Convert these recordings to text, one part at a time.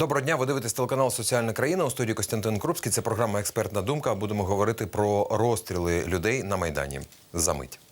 Доброго дня, ви дивитесь телеканал Соціальна країна у студії Костянтин Крупський. Це програма Експертна думка. Будемо говорити про розстріли людей на майдані. Замить. А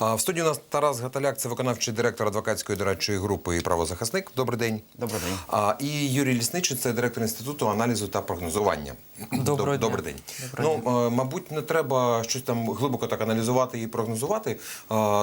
в студії у нас Тарас Гаталяк, це виконавчий директор адвокатської дорадчої групи і правозахисник. Добрий день. Добрий день. І Юрій Лісничий, це директор інституту аналізу та прогнозування. Доброго Доб- Добрий день. Ну, е, мабуть, не треба щось там глибоко так аналізувати і прогнозувати.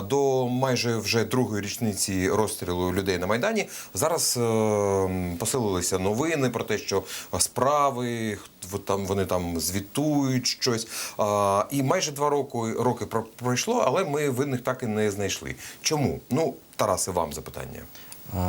До майже вже другої річниці розстрілу людей на майдані зараз е, посилилися новини про те, що справи там вони там звітують щось. І майже два роки роки про- пройшло, але ми винних так і не знайшли. Чому? Ну, Тарасе, вам запитання.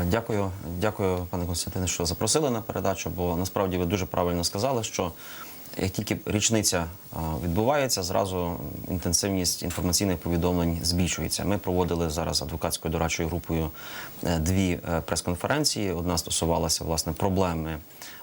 Дякую, дякую, пане Константине, що запросили на передачу, бо насправді ви дуже правильно сказали, що як тільки річниця відбувається, зразу інтенсивність інформаційних повідомлень збільшується. Ми проводили зараз адвокатською дорадчою групою е, дві е, прес-конференції. Одна стосувалася власне проблеми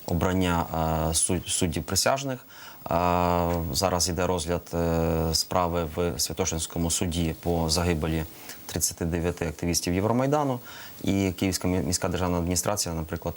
обрання е, суддів присяжних. Е, Зараз йде розгляд е, справи в Святошинському суді по загибелі 39 активістів Євромайдану. І Київська міська державна адміністрація, наприклад,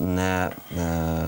не е,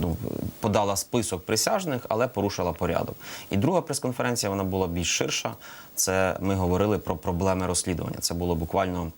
ну, подала список присяжних, але порушила порядок. І друга прес-конференція вона була більш ширша. Це ми говорили про проблеми розслідування. Це було буквально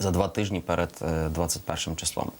за два тижні перед е, 21 числом.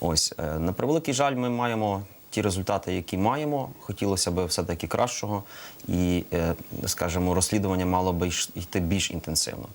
Ось е, на превеликий жаль, ми маємо ті результати, які маємо. Хотілося б все-таки кращого, і, е, скажімо, розслідування мало би йти більш інтенсивно.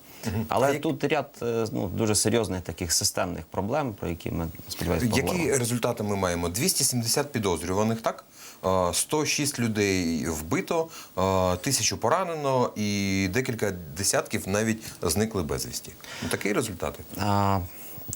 Але тут ряд е, ну, дуже серйозних таких системних проблем, про які ми поговоримо. Які результати ми маємо? 270 підозрюваних, так? Е, 106 людей вбито, е, тисячу поранено і декілька десятків навіть зникли безвісті. Ну, такі результати. А,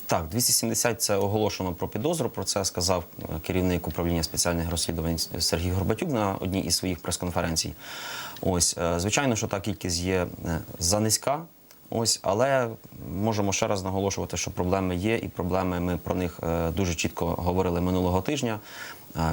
так, 270 це оголошено про підозру. Про це сказав е, керівник управління спеціальних розслідувань Сергій Горбатюк на одній із своїх прес-конференцій. Ось, е, звичайно, що та кількість є е, занизька. Ось, але можемо ще раз наголошувати, що проблеми є, і проблеми ми про них дуже чітко говорили минулого тижня.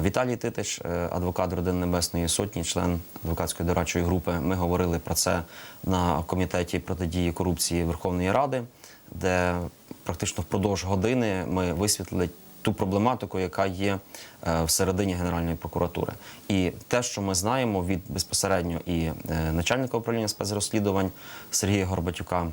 Віталій Титич, адвокат родин Небесної Сотні, член адвокатської дорадчої групи. Ми говорили про це на комітеті протидії корупції Верховної Ради, де практично впродовж години ми висвітлили ту проблематику, яка є е, всередині Генеральної прокуратури. І те, що ми знаємо від безпосередньо і е, начальника управління спецрозслідувань Сергія Горбатюка.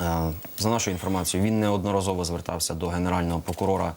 Е, За нашою інформацією, він неодноразово звертався до генерального прокурора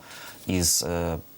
із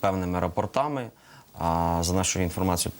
певними рапортами. А за нашою інформацією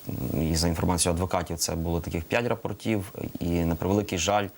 і за інформацією адвокатів, це було таких п'ять рапортів. І на превеликий жаль,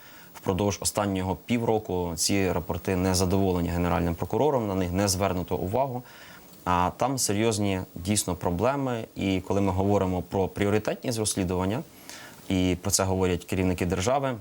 впродовж останнього півроку ці рапорти не задоволені генеральним прокурором, на них не звернуто увагу. А там серйозні дійсно проблеми. І коли ми говоримо про пріоритетність розслідування, і про це говорять керівники держави.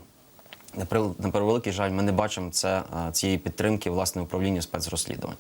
На превеликий жаль, ми не бачимо це, цієї підтримки власне управління спецрозслідувань.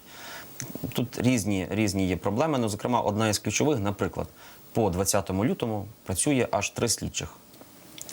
Тут різні, різні є проблеми. Ну, зокрема, одна із ключових, наприклад, по 20 лютому працює аж три слідчих.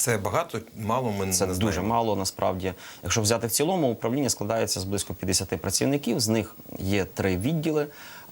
Це багато, мало ми Це не дуже мало насправді. Якщо взяти в цілому, управління складається з близько 50 працівників. З них є три відділи: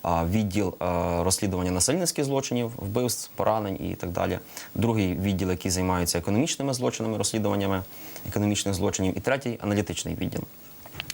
відділ е, розслідування насильницьких злочинів, вбивств, поранень і так далі. Другий відділ, який займається економічними злочинами, розслідуваннями економічних злочинів, і третій аналітичний відділ.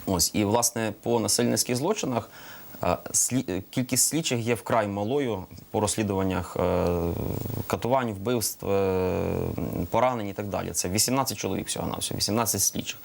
Ось і власне по насильницьких злочинах. Кількість слідчих є вкрай малою по розслідуваннях е, катувань, вбивств, е, поранень і так далі. Це 18 чоловік всього на всього, 18 слідчих.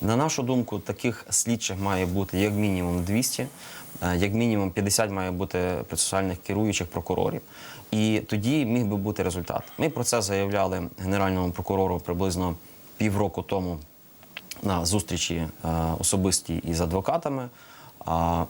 На нашу думку, таких слідчих має бути як мінімум 200, е, як мінімум 50 має бути процесуальних керуючих прокурорів. І тоді міг би бути результат. Ми про це заявляли генеральному прокурору приблизно півроку тому на зустрічі е, особисті із адвокатами.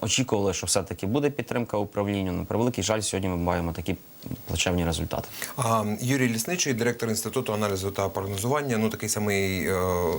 Очікували, що все-таки буде підтримка управлінню. На превеликий жаль, сьогодні ми маємо такі плачевні результати. А, Юрій Лісничий, директор інституту аналізу та прогнозування. Ну такий самий е,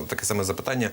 таке саме запитання.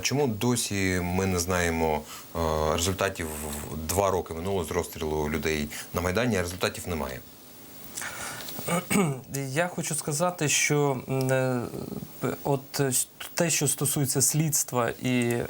Чому досі ми не знаємо е, результатів? Два роки минуло з розстрілу людей на майдані. а Результатів немає. Я хочу сказати, що е, от е, те, що стосується слідства і е,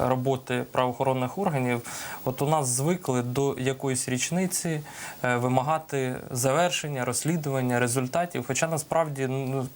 роботи правоохоронних органів, от у нас звикли до якоїсь річниці вимагати завершення, розслідування, результатів. Хоча насправді ну,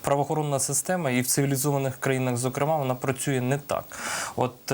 правоохоронна система і в цивілізованих країнах, зокрема, вона працює не так. От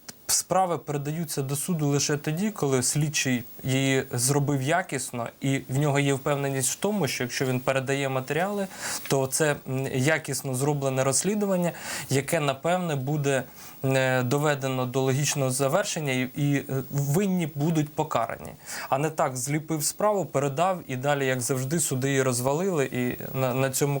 Справи передаються до суду лише тоді, коли слідчий її зробив якісно, і в нього є впевненість в тому, що якщо він передає матеріали, то це якісно зроблене розслідування, яке напевне буде е, доведено до логічного завершення, і, е, винні будуть покарані. А не так зліпив справу, передав і далі, як завжди, суди її розвалили, і на, на цьому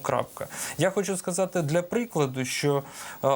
крапка. Я хочу сказати для прикладу, що е,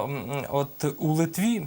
от у Литві.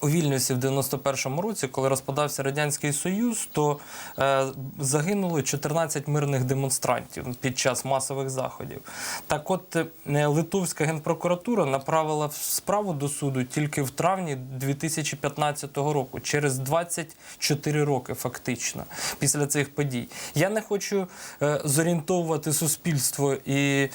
У Вільнюсі в 91-му році, коли розпадався радянський союз, то е, загинуло 14 мирних демонстрантів під час масових заходів. Так, от е, Литовська генпрокуратура направила справу до суду тільки в травні 2015 року, через 24 роки, фактично, після цих подій. Я не хочу е, зорієнтовувати суспільство і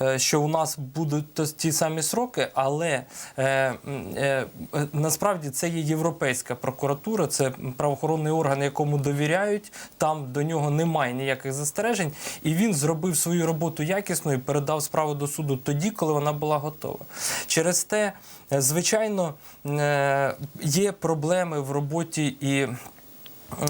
е, що у нас будуть ті самі сроки, але е, е, насправді це є європейська прокуратура, це правоохоронний орган, якому довіряють. Там до нього немає ніяких застережень, і він зробив свою роботу якісно і передав справу до суду тоді, коли вона була готова. Через те, е, звичайно, е, є проблеми в роботі і.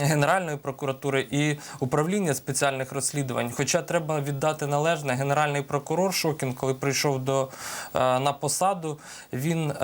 Генеральної прокуратури і управління спеціальних розслідувань. Хоча треба віддати належне, генеральний прокурор Шокін, коли прийшов до, е, на посаду, він е,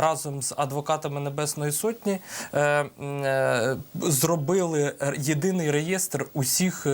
разом з адвокатами Небесної Сотні е, зробили єдиний реєстр усіх.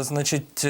Значить,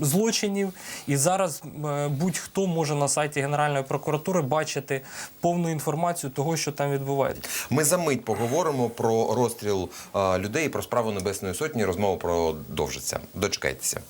злочинів, і зараз будь-хто може на сайті Генеральної прокуратури бачити повну інформацію того, що там відбувається. Ми за мить поговоримо про розстріл людей, про справу Небесної Сотні. Розмова продовжиться. Дочекайтеся.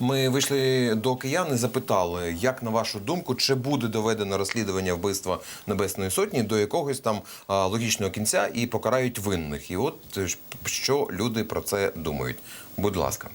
Ми вийшли до киян і запитали, як на вашу думку, чи буде доведено розслідування вбивства Небесної Сотні до якогось там а, логічного кінця і покарають винних. І от е, що люди про це думають. Будь ласка.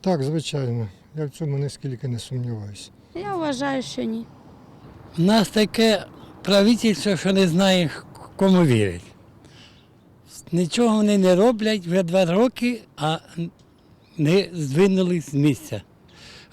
Так, звичайно. Я в цьому нискільки не сумніваюся. Я вважаю, що ні. У нас таке правительство, що не знає, кому вірить. Нічого вони не роблять вже два роки, а не здвинулись з місця.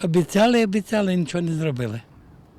Обіцяли, обіцяли, нічого не зробили.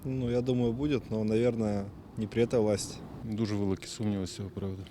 Ну, я думаю, будет, но, наверное, не при этой власти. Дуже великі сумніви з цього приводу.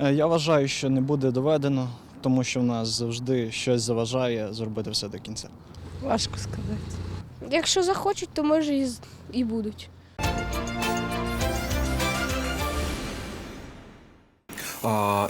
Е, Я вважаю, що не буде доведено, тому що в нас завжди щось заважає зробити все до кінця. Важко сказати. Якщо захочуть, то може і, і будуть.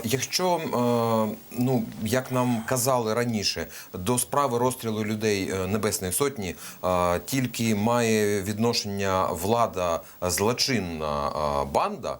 Якщо, е, ну, як нам казали раніше, до справи розстрілу людей е, Небесної Сотні е, тільки має відношення влада злочинна банда,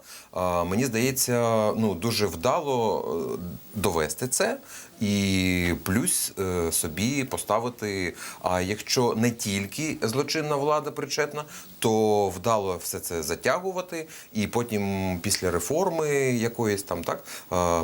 мені здається, ну, дуже вдало довести це і плюс собі поставити. А якщо не тільки злочинна влада причетна, то вдало все це затягувати, і потім після реформи якоїсь там так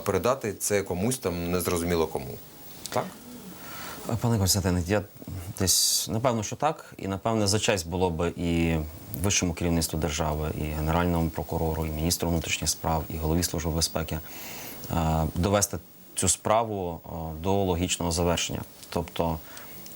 передати це комусь там незрозуміло кому. Так? Пане Константине, я десь напевно, що так, і напевне за честь було би і вищому керівництву держави, і генеральному прокурору, і міністру внутрішніх справ, і голові служби безпеки е, довести цю справу е, до логічного завершення, тобто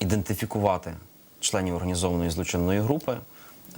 ідентифікувати членів організованої злочинної групи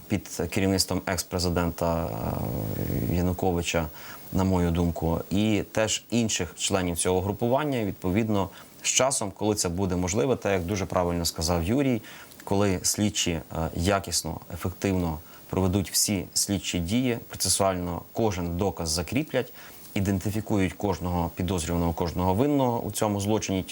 під керівництвом екс-президента е, Януковича, на мою думку, і теж інших членів цього групування, відповідно, з часом, коли це буде можливо, так як дуже правильно сказав Юрій, коли слідчі е, якісно, ефективно проведуть всі слідчі дії, процесуально кожен доказ закріплять, ідентифікують кожного підозрюваного, кожного винного у цьому злочині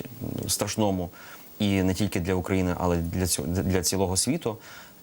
страшному, і не тільки для України, але й для цього для цілого світу.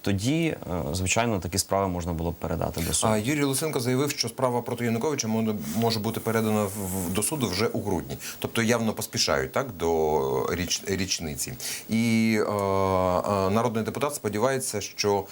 Тоді, е, звичайно, такі справи можна було б передати до суду. А Юрій Луценко заявив, що справа проти Януковича може- бути передана до суду вже у грудні. Тобто явно поспішають так до річ, річниці. І е, е, народний депутат сподівається, що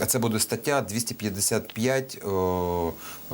е, це буде стаття 255 е,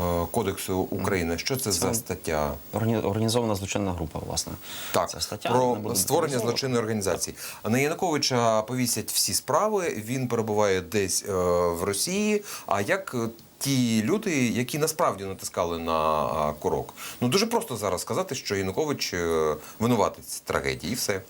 е, Кодексу України. Що це за стаття? Органі- Організована злочинна група, власне. Так, Ця стаття про створення злочинної організації. На Януковича повісять всі справи. Він перебуває десь е, в Росії. А як е, ті люди, які насправді натискали на е, курок? Ну дуже просто зараз сказати, що Янукович е, винуватець трагедії, і все.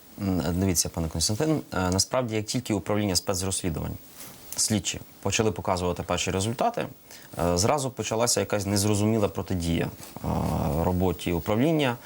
Дивіться, пане Константин, насправді, як тільки управління спецрозслідувань, слідчі почали показувати перші результати, зразу почалася якась незрозуміла протидія роботі управління.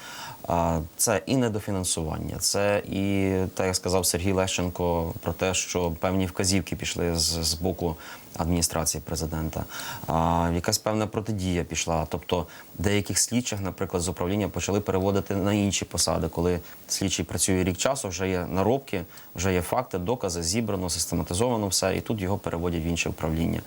Це і недофінансування, це і, так як сказав Сергій Лещенко, про те, що певні вказівки пішли з, з боку адміністрації президента. А, якась певна протидія пішла. Тобто деяких слідчих, наприклад, з управління почали переводити на інші посади, коли слідчий працює рік часу, вже є наробки, вже є факти, докази, зібрано, систематизовано все, і тут його переводять в інше управління.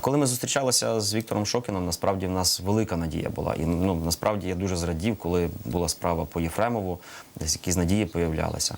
Коли ми зустрічалися з Віктором Шокіном, насправді в нас велика надія була. І ну насправді я дуже зрадів, коли була справа по Єфремову, десь якісь надії появлялися.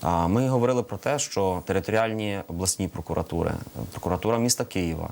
А Ми говорили про те, що територіальні обласні прокуратури, прокуратура міста Києва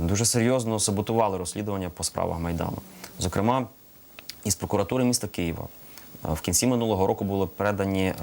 дуже серйозно саботували розслідування по справах Майдану. Зокрема, із прокуратури міста Києва в кінці минулого року були передані е,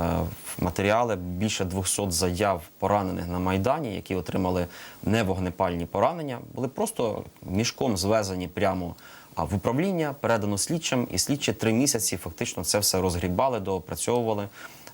матеріали більше 200 заяв поранених на Майдані, які отримали невогнепальні поранення, були просто мішком звезені прямо в управління, передано слідчим, і слідчі три місяці фактично це все розгрібали, доопрацьовували,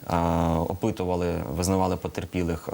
е, опитували, визнавали потерпілих е,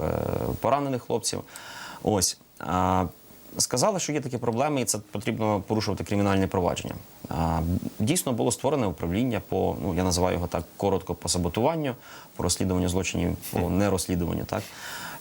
поранених хлопців. Ось. Сказали, що є такі проблеми, і це потрібно порушувати кримінальне провадження. Дійсно було створене управління по, ну я називаю його так коротко, по саботуванню, по розслідуванню злочинів, по нерозслідуванню. Так?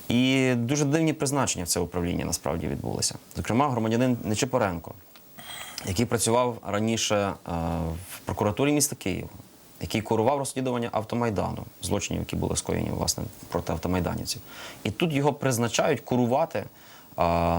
І дуже дивні призначення в це управління насправді відбулося. Зокрема, громадянин Нечипоренко, який працював раніше е, в прокуратурі міста Києва, який курував розслідування автомайдану, злочинів, які були скоєні власне проти автомайданівців. І тут його призначають курувати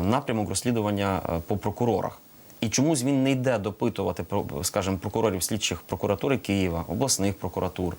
напрямок розслідування е, по прокурорах. І чомусь він не йде допитувати скажімо, прокурорів слідчих прокуратури Києва, обласних прокуратур,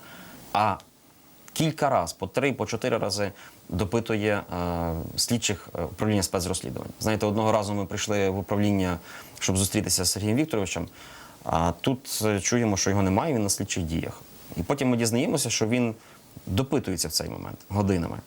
а кілька разів, по три, по чотири рази допитує е, слідчих е, управління спецрозслідувань. Знаєте, одного разу ми прийшли в управління, щоб зустрітися з Сергієм Вікторовичем. А тут чуємо, що його немає, він на слідчих діях. І потім ми дізнаємося, що він допитується в цей момент годинами.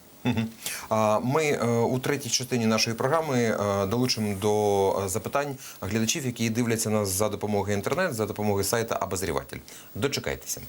Ми е, у третій частині нашої програми е, долучимо до запитань глядачів, які дивляться нас за допомогою інтернет, за допомогою сайта Обозріватель. Дочекайтеся.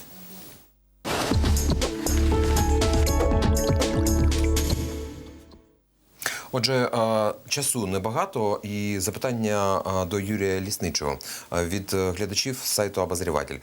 Отже, е, часу небагато, і запитання е, до Юрія Лісничого е, від глядачів сайту Обозріватель.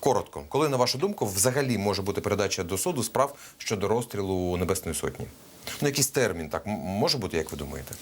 Коротко, коли на вашу думку взагалі може бути передача до суду справ щодо розстрілу Небесної Сотні? Ну, якийсь термін так може бути, як ви думаєте?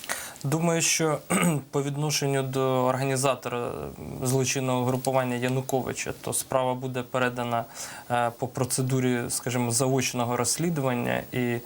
Думаю, що по відношенню до організатора злочинного групування Януковича, то справа буде передана по процедурі, скажімо, заочного розслідування і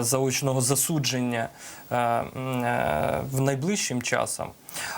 заочного засудження в найближчим часом.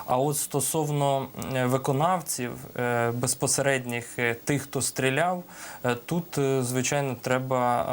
А от стосовно е, виконавців е, безпосередніх е, тих, хто стріляв, е, тут, е, звичайно, треба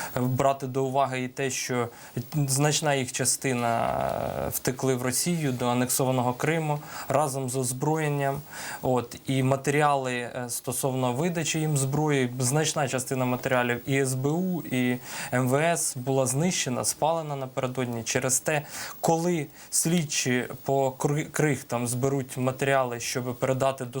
ем, брати до уваги і те, що значна їх частина е, втекли в Росію до анексованого Криму разом з озброєнням. От і матеріали е, стосовно видачі їм зброї, значна частина матеріалів і СБУ, і МВС була знищена, спалена напередодні. Через те, коли слідчі по кри- крихтам зберуть матеріали, щоб передати до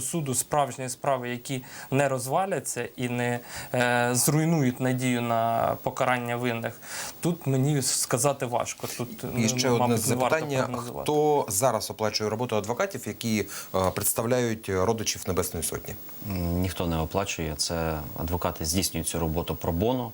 суду справжні справи, які не розваляться і не е, зруйнують надію на покарання винних, тут мені сказати важко. Тут І ще мабуть, одне запитання: хто зараз оплачує роботу адвокатів, які е, представляють родичів Небесної Сотні? Ніхто не оплачує. Це адвокати здійснюють цю роботу про боно.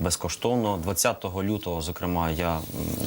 Безкоштовно. 20 лютого, зокрема, я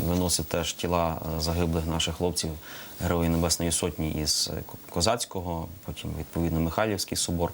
виносив теж тіла е, загиблих наших хлопців, Героїв Небесної Сотні із е, Козацького, потім відповідно Михайлівський собор.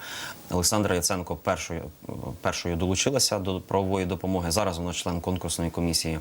Олександра Яценко першою, першою долучилася до правової допомоги. Зараз вона член конкурсної комісії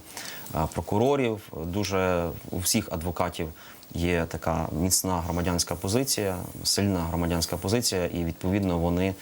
е, прокурорів. Дуже у всіх адвокатів є така міцна громадянська позиція, сильна громадянська позиція, і відповідно вони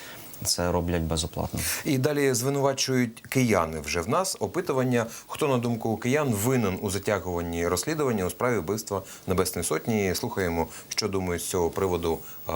це роблять безоплатно. І далі звинувачують кияни вже в нас. Опитування, хто на думку киян винен у затягуванні розслідування у справі вбивства Небесної Сотні. Слухаємо, що думають з цього приводу е,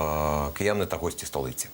кияни та гості столиці.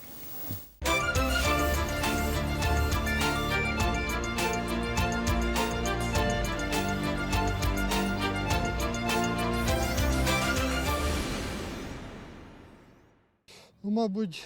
Ну, мабуть,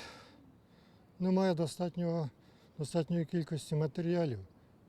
немає достатнього, достатньої кількості матеріалів,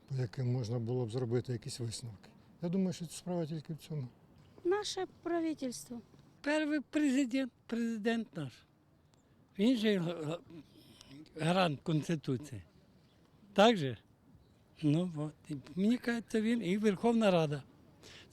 по яким можна було б зробити якісь висновки. Я думаю, що це справа тільки в цьому. Наше правительство. Перший президент, президент наш. Він же гарант Конституції. Так же? Ну от. Мені кажеться, він і Верховна Рада.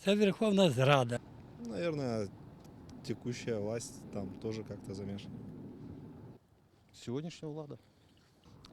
Це Верховна Зрада. Наверное, текущая власть там тоже как-то замешана. Сьогоднішня влада.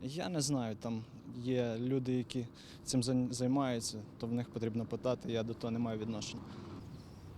Я не знаю, там є люди, які цим займаються, то в них потрібно питати, я до того не маю відношення.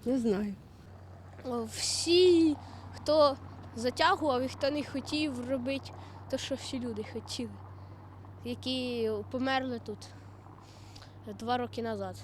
Не знаю. Всі, хто затягував і хто не хотів робити те, що всі люди хотіли, які померли тут два роки назад.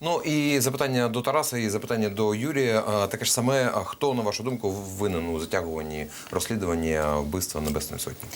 Ну і запитання до Тараса, і запитання до Юрія. Таке ж саме, хто, на вашу думку, винен у затягуванні розслідування вбивства Небесної Сотні?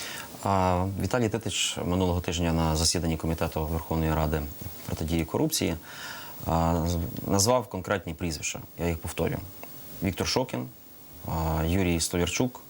Віталій Титич минулого тижня на засіданні комітету Верховної Ради протидії корупції назвав конкретні прізвища. Я їх повторю: Віктор Шокін, Юрій Столярчук,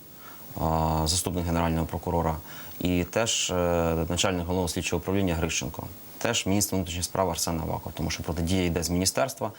заступник генерального прокурора, і теж е, начальник головного слідчого управління Грищенко. Теж міністр внутрішніх справ Арсен Аваков, тому що протидія йде з міністерства.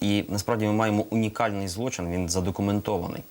І насправді ми маємо унікальний злочин, він задокументований.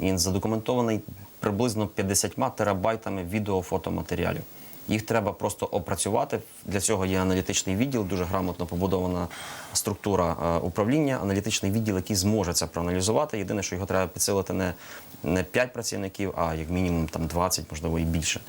Він задокументований приблизно 50 терабайтами відео-фотоматеріалів. Їх треба просто опрацювати. Для цього є аналітичний відділ, дуже грамотно побудована структура е, управління, аналітичний відділ, який зможе це проаналізувати. Єдине, що його треба підсилити не, не 5 працівників, а як мінімум там 20, можливо, і більше.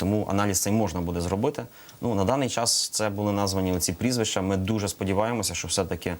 Тому аналіз цей можна буде зробити. Ну на даний час це були названі ці прізвища. Ми дуже сподіваємося, що все-таки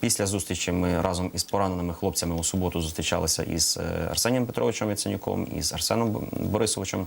після зустрічі ми разом із пораненими хлопцями у суботу зустрічалися із е, Арсенієм Петровичем Яценюком, із Арсеном Борисовичем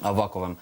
Аваковим.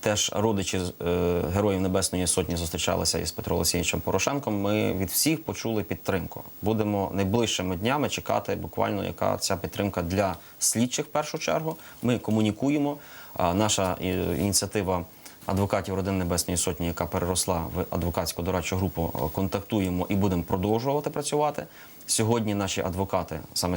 Теж родичі е, Героїв Небесної Сотні зустрічалися із Петром Олексійовичем Порошенком. Ми від всіх почули підтримку. Будемо найближчими днями чекати буквально, яка ця підтримка для слідчих в першу чергу. Ми комунікуємо. Наша е, ініціатива адвокатів родин Небесної Сотні, яка переросла в адвокатську дорадчу групу, е, контактуємо і будемо продовжувати працювати. Сьогодні наші адвокати, саме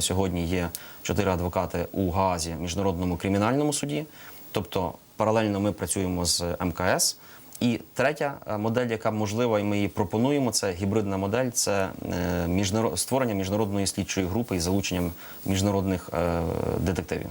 сьогодні є чотири адвокати у Гаазі, міжнародному кримінальному суді. Тобто паралельно ми працюємо з МКС. І третя е, модель, яка можлива, і ми її пропонуємо, це гібридна модель, це е, створення міжнародної слідчої групи із залученням міжнародних е, детективів.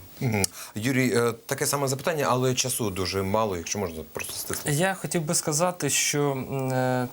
Юрій, таке саме запитання, але часу дуже мало, якщо можна просто стиснути. Я хотів би сказати, що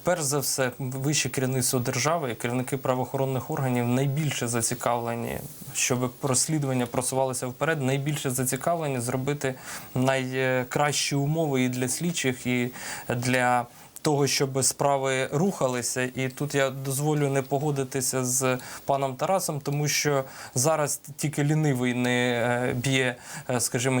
перш за все вище керівництво держави, керівники правоохоронних органів найбільше зацікавлені, щоб розслідування просувалося вперед, найбільше зацікавлені зробити найкращі умови і для слідчих, і для. Того, щоб справи рухалися, і тут я дозволю не погодитися з паном Тарасом, тому що зараз тільки лінивий не е, б'є, е, скажімо,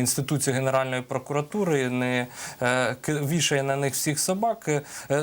інституцію Генеральної прокуратури, не е, вішає на них всіх собак.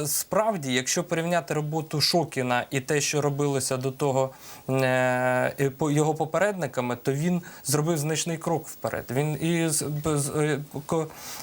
Справді, якщо порівняти роботу Шокіна і те, що робилося до того його попередниками, то він зробив значний крок вперед. Він і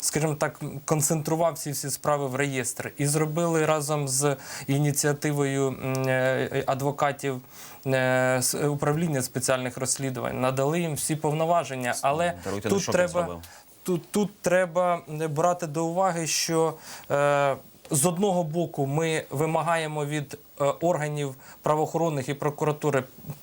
скажімо так, концентрував всі всі справи в реєстр і зробили разом з ініціативою е, адвокатів е, управління спеціальних розслідувань, надали їм всі повноваження, але Даруйте, тут треба. Тут, тут треба брати до уваги, що е, з одного боку ми вимагаємо від е, органів правоохоронних і прокуратури е,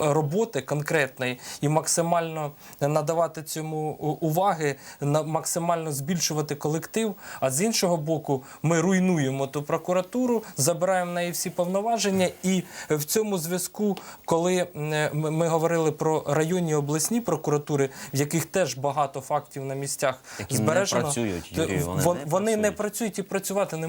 роботи конкретної і максимально надавати цьому уваги, максимально збільшувати колектив. А з іншого боку, ми руйнуємо ту прокуратуру, забираємо в неї всі повноваження. І в цьому зв'язку, коли ми говорили про районні обласні прокуратури, в яких теж багато фактів на місцях Які не збережено, працюють, Юрій, вони вон- не вони не працюють. працюють і працювати не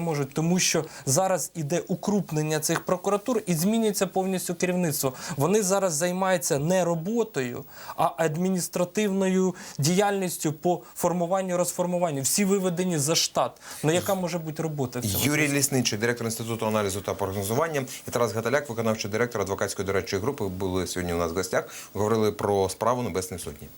можуть, тому що зараз іде укрупнення цих прокуратур і змінюється повністю керівництво. Вони зараз займаються не роботою, а адміністративною діяльністю по формуванню, розформуванню. Всі виведені за штат. Ну яка може бути робота в цьому? Юрій Лісничий, директор інституту аналізу та прогнозування, і Тарас Гаталяк, виконавчий директор адвокатської дорадчої групи, були сьогодні у нас в гостях. Говорили про справу Небесної Сотні.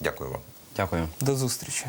Дякую вам. Дякую. До зустрічі.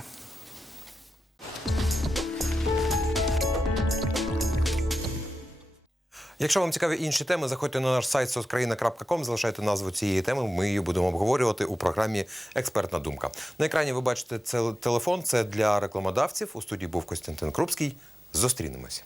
Якщо вам цікаві інші теми, заходьте на наш сайт соцкраїна.ком, залишайте назву цієї теми. Ми її будемо обговорювати у програмі Експертна думка. На екрані ви бачите це телефон. Це для рекламодавців. У студії був Костянтин Крупський. Зустрінемось.